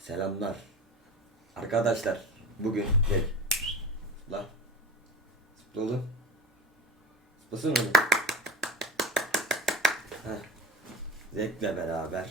Selamlar. Arkadaşlar bugün gel. La. Zıplasın oğlum. Heh. Zek'le beraber.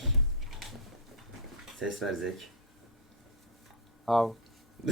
Ses ver Zek. Hav.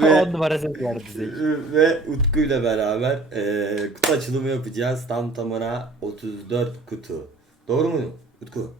ve, 10 numara ses verdi Zeki. ve Utku ile beraber eee, kutu açılımı yapacağız. Tam tamına 34 kutu. Doğru mu Utku?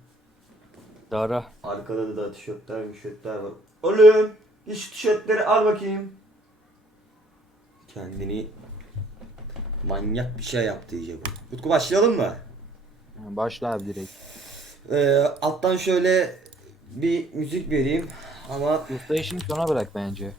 Doğru. Arkada da tişörtler, tişörtler var. Oğlum, git şu tişörtleri al bakayım. Kendini manyak bir şey yaptı iyice bu. Utku başlayalım mı? Başla abi direkt. Ee, alttan şöyle bir müzik vereyim ama Usta işini sona bırak bence.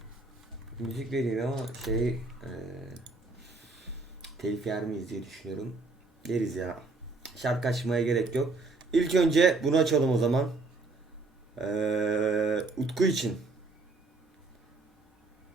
müzik vereyim ama şey e, telif yer miyiz diye düşünüyorum. Yeriz ya. Şarkı açmaya gerek yok. İlk önce bunu açalım o zaman. Ee, Utku için.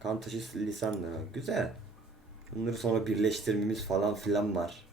Kan taşı lisanla. Güzel. Bunları sonra birleştirmemiz falan filan var.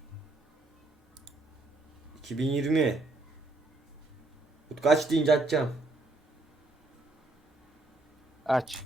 2020. Utku aç deyince açacağım. Aç.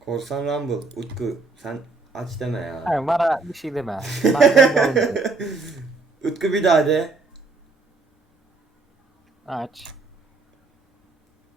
Korsan Rumble. Utku sen aç deme ya. Hayır bana bir şey deme. Utku bir daha de. Aç.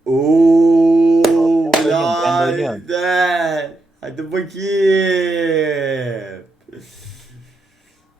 Oo, Ben oynuyorum, ben de oynuyorum. güzel. Hadi bakayım.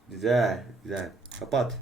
Güzel, güzel. Kapat.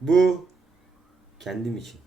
Bu kendim için.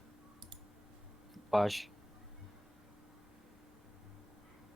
Baş.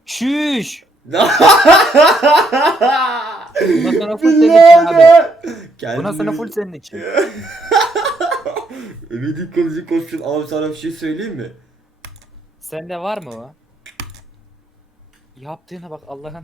Şüş. Buna sana full senin için abi. Buna sana full senin için. Ümidi kalıcı koşun. Abi sana bir şey söyleyeyim mi? Sende var mı o? Yaptığına bak Allah'ın.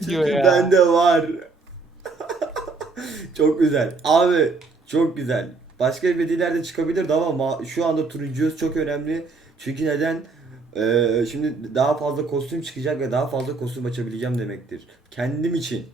Çünkü ya. bende var. çok güzel. Abi çok güzel. Başka hediyeler de çıkabilirdi ama ma- şu anda turuncu çok önemli. Çünkü neden? Ee, şimdi daha fazla kostüm çıkacak ve daha fazla kostüm açabileceğim demektir. Kendim için.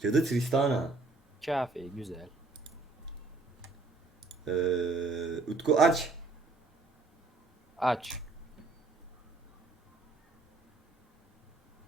Cadı Tristana. Kafi güzel. Ee, Utku aç. Aç.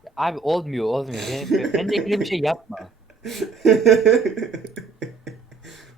Ya Abi olmuyor olmuyor. Ben, ben de ilgili bir şey yapma.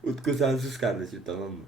Utku sen sus kardeşim tamam mı?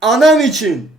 Anam için.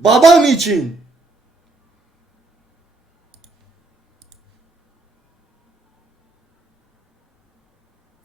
Babam için.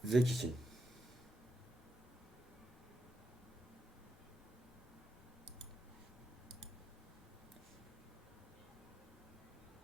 Zek için.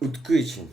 Utku için.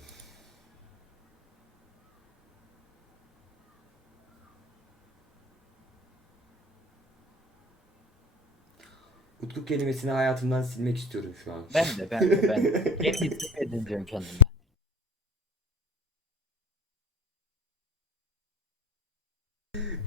Utku kelimesini hayatımdan silmek istiyorum şu an. Ben de ben de ben de. Kendi edineceğim kendime.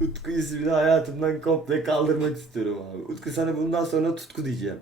Utku ismini hayatımdan komple kaldırmak istiyorum abi. Utku sana bundan sonra Tutku diyeceğim.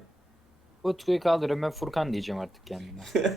Utku'yu kaldırıyorum ben Furkan diyeceğim artık kendime.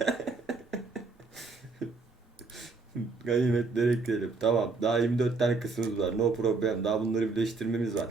Ganimetlere ekleyelim. Tamam. Daha 24 tane kısmımız var. No problem. Daha bunları birleştirmemiz var.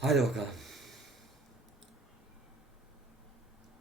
Hadi bakalım.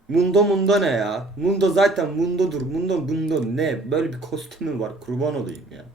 Mundo Mundo ne ya? Mundo zaten Mundo'dur. Mundo Mundo ne? Böyle bir kostümü var. Kurban olayım ya.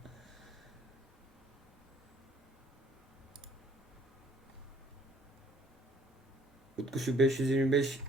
Utku şu 525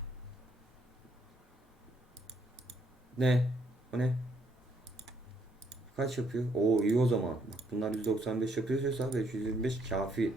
Ne? O ne? Kaç yapıyor? Oo iyi o zaman. Bak bunlar 195 yapıyorsa 525 kafi.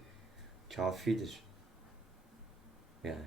Kafidir. Yani.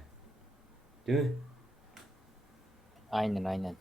Değil mi? Aynen aynen.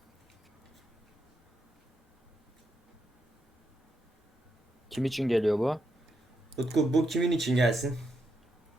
Kim için geliyor bu? Utku bu kimin için gelsin?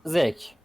Zek.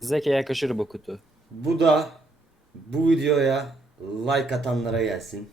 Zek'e yakışır bu kutu. Bu da bu videoya like atanlara gelsin.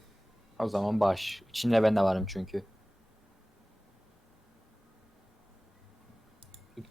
O zaman baş. İçinde ben de varım çünkü.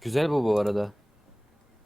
Güzel bu bu arada.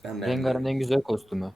Ben. Rengar'ın en güzel kostümü.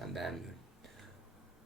Ben beğenmiyorum.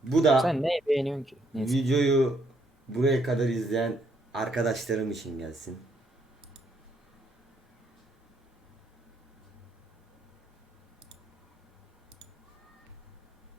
Bu da Sen ne beğeniyorsun ki? Neyse. videoyu buraya kadar izleyen arkadaşlarım için gelsin.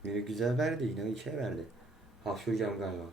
Beni güzel verdi yine bir şey verdi. Hapşuracağım galiba.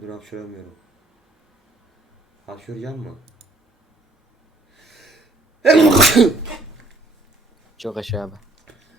Dur hapşuramıyorum. Hapşuracağım mı? Çok aşağı abi.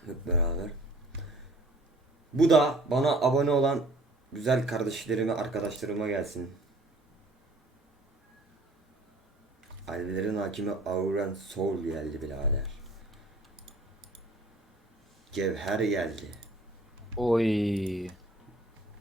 Hep beraber. Bu da bana abone olan güzel kardeşlerime, arkadaşlarıma gelsin. Alvilerin hakimi Auren Sol geldi birader. Cevher geldi. Oy.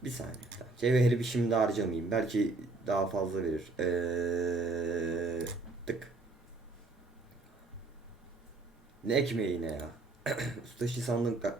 Bir saniye. Cevheri bir şimdi harcamayayım. Belki daha fazla verir. Eee tık. Ne ekmeği yine ya. Usta sandıkta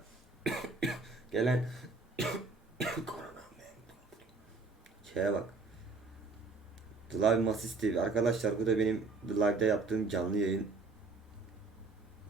gelen korona Şeye bak. The Live Masis TV. Arkadaşlar bu da benim The Live'da yaptığım canlı yayın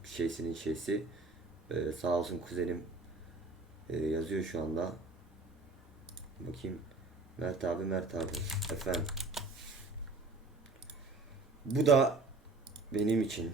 şeysinin şeysi. Ee, sağ olsun kuzenim ee, yazıyor şu anda. Bakayım. Mert abi Mert abi. Efendim. Bu da benim için.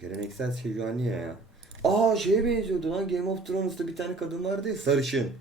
Geleneksel Sejuaniye ya. Aa şeye benziyordu lan Game of Thrones'ta bir tane kadın vardı ya sarışın.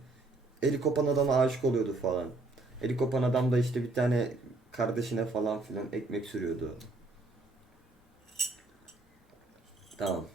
Eli kopan adama aşık oluyordu falan. Eli kopan adam da işte bir tane kardeşine falan filan ekmek sürüyordu. Tamam.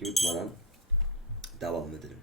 Yutmadan devam edelim.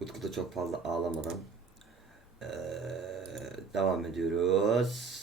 Utku da çok fazla ağlamadan eee, devam ediyoruz.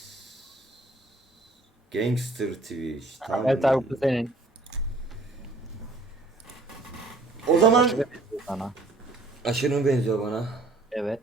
Gangster TV. Tamam. Evet abi bu senin. O zaman Aşırı benziyor sana. aşırı mı benziyor bana? Evet.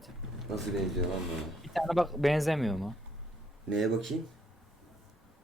Nasıl benziyor lan bana? Bir tane bak benzemiyor mu? Neye bakayım?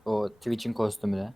O Twitch'in kostümüne.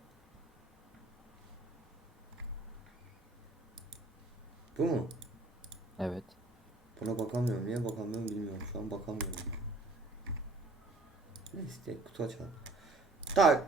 Bu mu? Evet. Buna bakamıyorum. Niye bakamıyorum bilmiyorum. Şu an bakamıyorum. Neyse kutu açalım. Tak.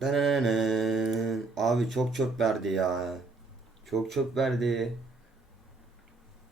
Dananana. Abi çok çok verdi ya. Çok çok verdi.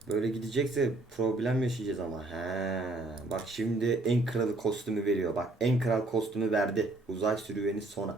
Böyle gidecekse problem yaşayacağız ama. He. Bak şimdi en kralı kostümü veriyor. Bak en kral kostümü verdi. Uzay sürüveni Sona.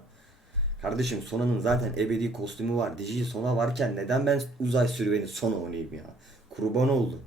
Kardeşim Sona'nın zaten ebedi kostümü var. Digi Sona varken neden ben uzay sürüveni Sona oynayayım ya? Kurban oldum.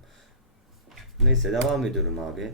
Neyse devam ediyorum abi.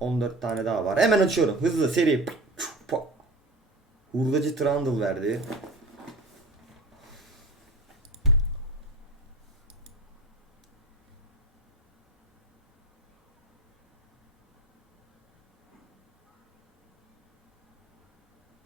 14 tane daha var. Hemen açıyorum. Hızlı seri. Hurdacı Trundle verdi.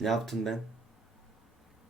Ne yaptım ben?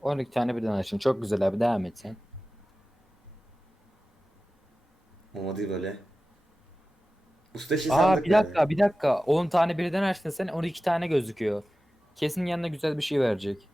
12 tane birden açın. Çok güzel abi devam et sen. Olmadı böyle. Usta işi Aa sandık bir verdi. dakika bir dakika. 10 tane birden açtın sen 12 tane gözüküyor. Kesin yanına güzel bir şey verecek.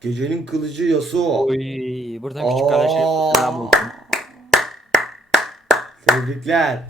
Gecenin kılıcı Yasuo. Oy buradan küçük selam olsun. Tebrikler.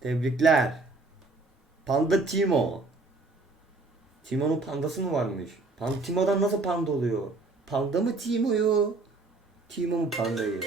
Tebrikler. Panda Timo. Timo'nun pandası mı varmış? Pan Timo'dan nasıl panda oluyor? Panda mı Timo'yu? Timo mu pandayı?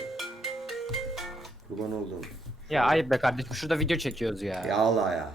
Kurban oldum. Ya ayıp be kardeşim şurada video çekiyoruz ya. Ya Allah ya.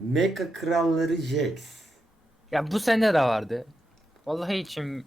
Mecha kralları Jax. Ya bu sende de vardı. Vallahi içim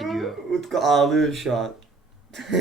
gidiyor. Utku ağlıyor şu an.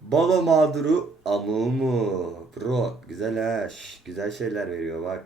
Balo mağduru Amumu. Bro güzel ha. şş, güzel şeyler veriyor bak.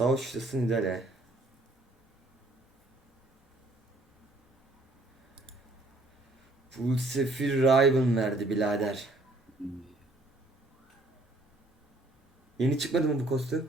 Savaşçısın dele. Full Sefir Riven verdi birader. Yeni çıkmadı mı bu kostüm?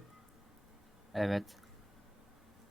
Evet.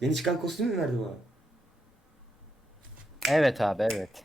Yeni çıkan kostüm mü verdi bana? Evet abi evet.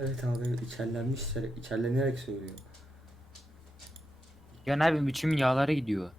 Evet abi içerlenmiş, içerlenerek söylüyor. Ya ne yapayım içimin yağları gidiyor.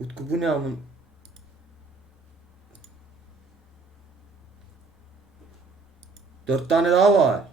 Utku bu ne amın? Dört tane daha var.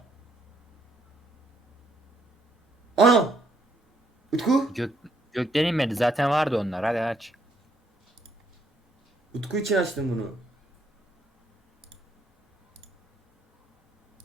Ana! Utku. Gök, gökten inmedi zaten vardı onlar hadi aç. Utku için açtım bunu.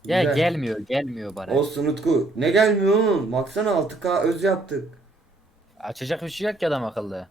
Ya Güzel. gelmiyor gelmiyor bana. Olsun Utku. Ne gelmiyor oğlum? Baksana 6K öz yaptık. Açacak bir şey yok ki adam akıllı.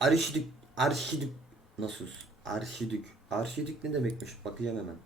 Arşidük. Arşidük. Nasıl? Arşidük. Arşidük ne demekmiş? Bakacağım hemen.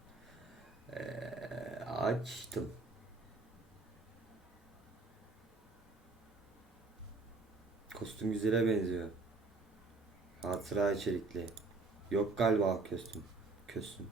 Ee, açtım. Kostüm güzele benziyor. Hatıra içerikli. Yok galiba kostüm. Kostüm.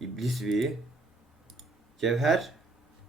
İblis V. Cevher.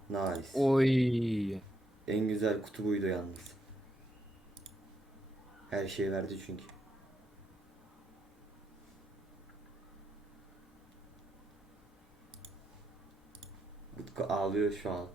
Nice. Oy. En güzel kutu buydu yalnız. Her şey verdi çünkü. Utku ağlıyor şu an.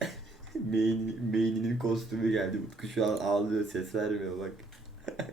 Main, main'inin kostümü geldi. Utku şu an ağlıyor ses vermiyor bak.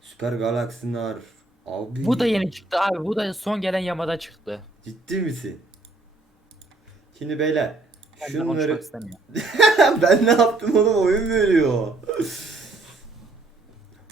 Süper Galaxy'nar. Abi. Bu da yeni çıktı abi. Bu da son gelen Yamada çıktı. Ciddi misin? Şimdi beyler. Ben Şunları ben ne yaptım oğlum oyun veriyor.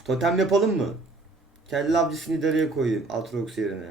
Totem yapalım mı? Kelle avcısını ileriye koyayım Atrox yerine.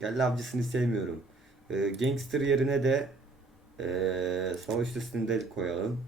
Kelle avcısını sevmiyorum. Ee, gangster yerine de ee, savaş üstünü de koyalım.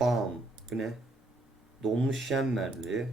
Bam. Bu ne? Donmuş şem verdi.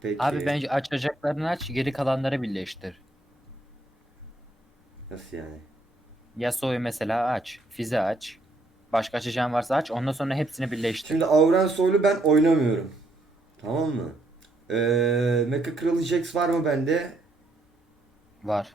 Peki. Abi bence açacaklarını aç geri kalanları birleştir. Nasıl yani? Yasuo'yu mesela aç. Fize aç. Başka açacağın varsa aç. Ondan sonra hepsini birleştir. Şimdi Auren Soylu ben oynamıyorum. Tamam mı? Ee, Mecha Kralı Jax var mı bende? Var.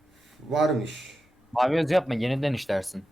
Varmış. Mavi yapma yeniden işlersin.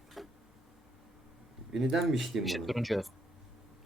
Yeniden mi işleyeyim İşte bunu? turuncu öz.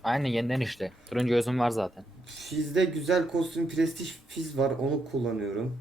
Aynen yeniden işle. Turuncu özüm var zaten. Fiz'de güzel kostüm Prestige Fiz var. Onu kullanıyorum.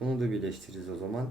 Onu da birleştiririz o zaman.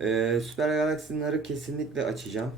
Ee, Süper Galaksiyonları kesinlikle açacağım.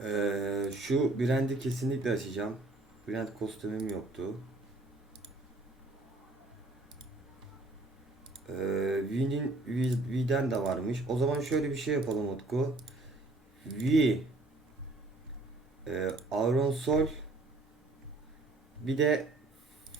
Ee, şu Brand'i kesinlikle açacağım. Brand kostümüm yoktu. Ee, V'den de varmış. O zaman şöyle bir şey yapalım Utku. V ee, Auronsol bir de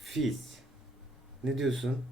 Fizz. Ne diyorsun?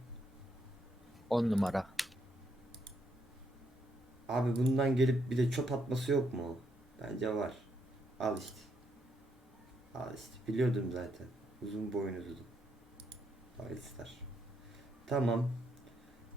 10 numara. Abi bundan gelip bir de çöp atması yok mu? Bence var. Al işte. Al işte. Biliyordum zaten. Uzun boynuzlu. Alistar. Tamam.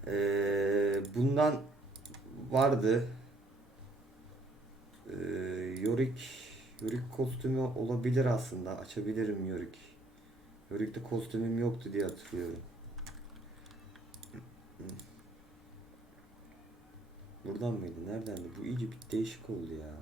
Ee, bundan vardı. Yorick Yorick kostümü olabilir aslında. Açabilirim Yorick. Yorick'te kostümüm yoktu diye hatırlıyorum. Buradan mıydı? Neredendi? Bu iyice bir değişik oldu ya.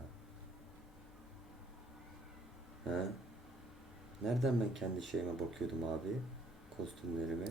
He? Nereden ben kendi şeyime bakıyordum abi? Kostümlerime.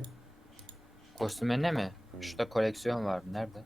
Kostümlerine mi? Hı. Şurada koleksiyon var. Nerede?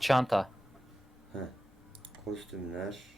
Çanta. He. Kostümler.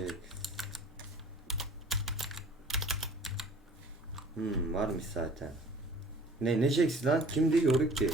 Jax. Hmm, varmış zaten. Ne ne Jax'i lan? Kimdi? Yorick'ti.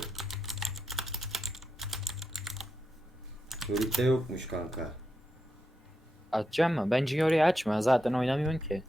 Yorick'te yokmuş kanka. Açacağım mı? Bence orayı açma. Zaten oynamıyorsun ki.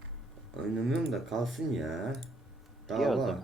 Oynamıyorum da kalsın ya. Daha İyi o var. zaman.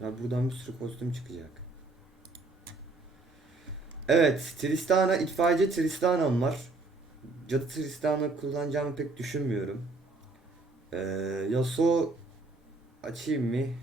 Ya buradan bir sürü kostüm çıkacak. Evet, Tristana, itfaiyeci Tristana'm var. Cadı Tristana kullanacağımı pek düşünmüyorum. Ee, Yasuo açayım mı?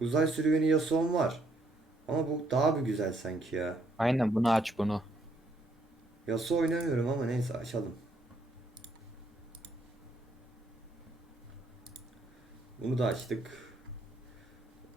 Uzay sürüveni Yasuo'm var. Ama bu daha bir güzel sanki ya. Aynen bunu aç bunu. Yasuo oynamıyorum ama neyse açalım. Bunu da açtık.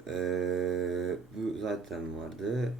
Ee, bu zaten vardı.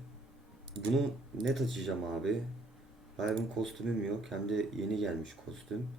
Bunu net açacağım abi. Benim kostümüm yok. Hem de yeni gelmiş kostüm.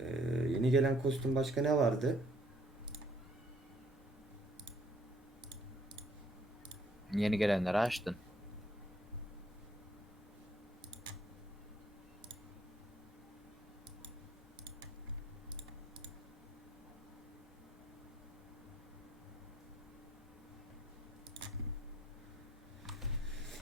Ee, yeni gelen kostüm başka ne vardı? Yeni gelenleri açtın.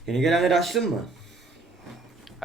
Yeni gelenleri açtın mı?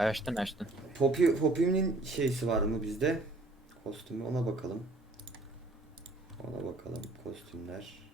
Açtın açtın. Poppy, Poppy'nin şeysi var mı bizde? Kostümü ona bakalım. Ona bakalım kostümler.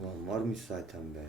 Ulan varmış zaten be.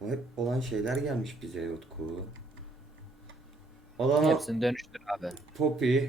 O hep olan şeyler gelmiş bize Utku. O zaman Hepsini dönüştür abi. Poppy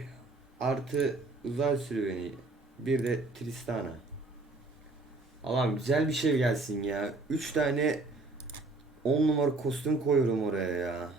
artı uzay sürüveni bir de Tristana. Allah'ım güzel bir şey gelsin ya. 3 tane 10 numara kostüm koyuyorum oraya ya.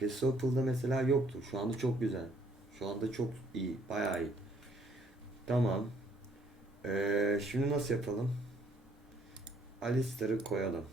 Castle'da mesela yoktu. Şu anda çok güzel. Şu anda çok iyi. Bayağı iyi. Tamam. Ee, şimdi nasıl yapalım? Alistair'ı koyalım.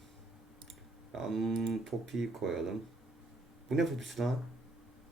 Um, Poppy'yi koyalım. Bu ne Poppy'si lan?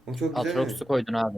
O çok güzel. Atrox'u koydun abi.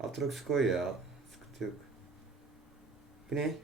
Atrox koy ya. Sıkıntı yok. Bu ne?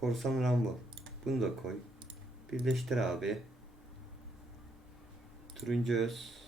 Korsan Rumble. Bunu da koy. Birleştir abi. Turuncu öz.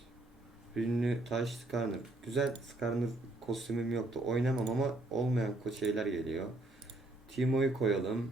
Ünlü taş Skarner. Güzel Skarner kostümüm yoktu. Oynamam ama olmayan şeyler geliyor. Timo'yu koyalım.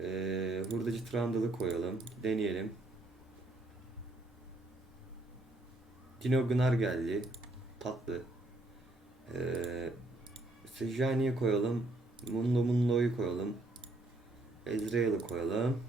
Ee, hurdacı Trundle'ı koyalım. Deneyelim. Dino Gnar geldi. Tatlı. Ee, Sejani'yi koyalım. Mundo Mundo'yu koyalım. Ezreal'ı koyalım.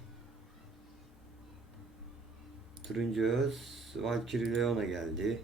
Turuncu Öz. Valkyrie Leona geldi.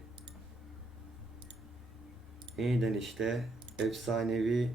Yeniden işte efsanevi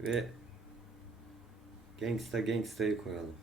ve Gangsta Gangsta'yı koyalım.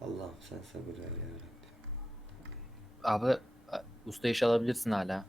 Allah'ım sen sabır ver ya. Abi usta iş alabilirsin hala.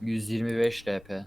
125 RP.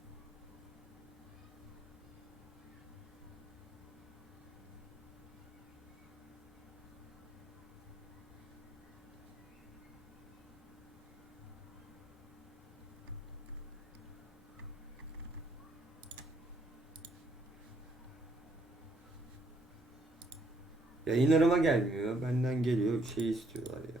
Yayınlarıma gelmiyor. Benden geliyor. Şey istiyorlar ya.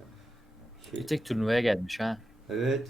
Şey. Bir tek turnuvaya gelmiş ha. Evet.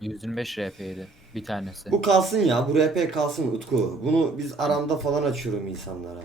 125 RP'ydi bir tanesi. Bu kalsın ya. Bu RP kalsın Utku. Bunu biz aramda falan açıyorum insanlara.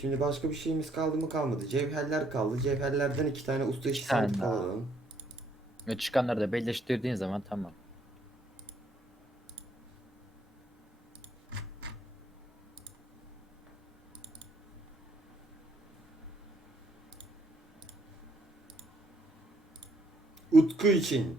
Şimdi başka bir şeyimiz kaldı mı kalmadı. Cevherler kaldı. Cevherlerden iki tane usta işi alalım. Ve çıkanları da birleştirdiğin zaman tamam. Utku için.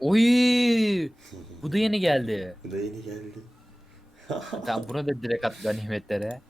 Oy! Bu da yeni geldi. Bu da yeni geldi. Tamam buna da direkt at ganimetlere.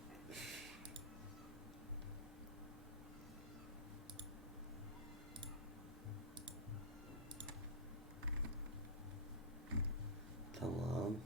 Tamam.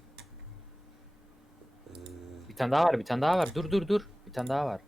Ee, Bir tane daha var, bir tane daha var. Dur dur dur. Bir tane daha var.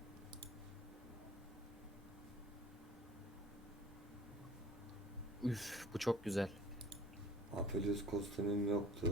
Bu çok güzel. Apelios kostümüm yoktu.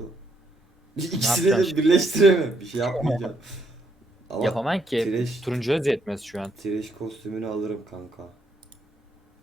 İkisini de yapacaksın birleştiremem. Bir şey yapmayacağım. Ama Yapamam ki. Tireş, Turuncu öz yetmez şu an. Tireş kostümünü alırım kanka.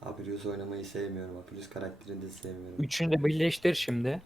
Apelios oynamayı sevmiyorum. Apelios karakterini de sevmiyorum. Üçünü de birleştir şimdi.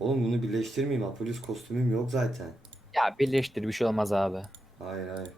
Oğlum bunu birleştirmeyeyim. Apelios kostümüm yok zaten. Ya birleştir bir şey olmaz abi. Hayır hayır.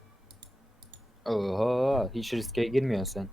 Oho hiç riske girmiyorsun sen.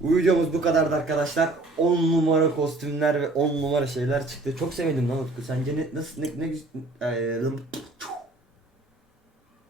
Bu videomuz bu kadardı arkadaşlar. 10 numara kostümler ve 10 numara şeyler çıktı. Çok sevindim lan Utku. Sence ne, nasıl ne, ne Eee,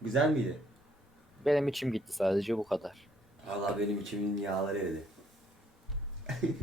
Güzel miydi? Benim içim gitti sadece bu kadar. Valla benim içimin yağları eridi.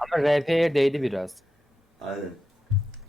Ama RP'ye değdi biraz. Aynen.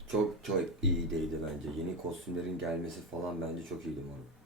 Çok çok iyiydi bence. Yeni kostümlerin gelmesi falan bence çok iyiydi bu arada.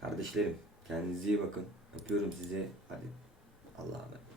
Kardeşlerim kendinize iyi bakın. Öpüyorum sizi. Hadi Allah'a emanet.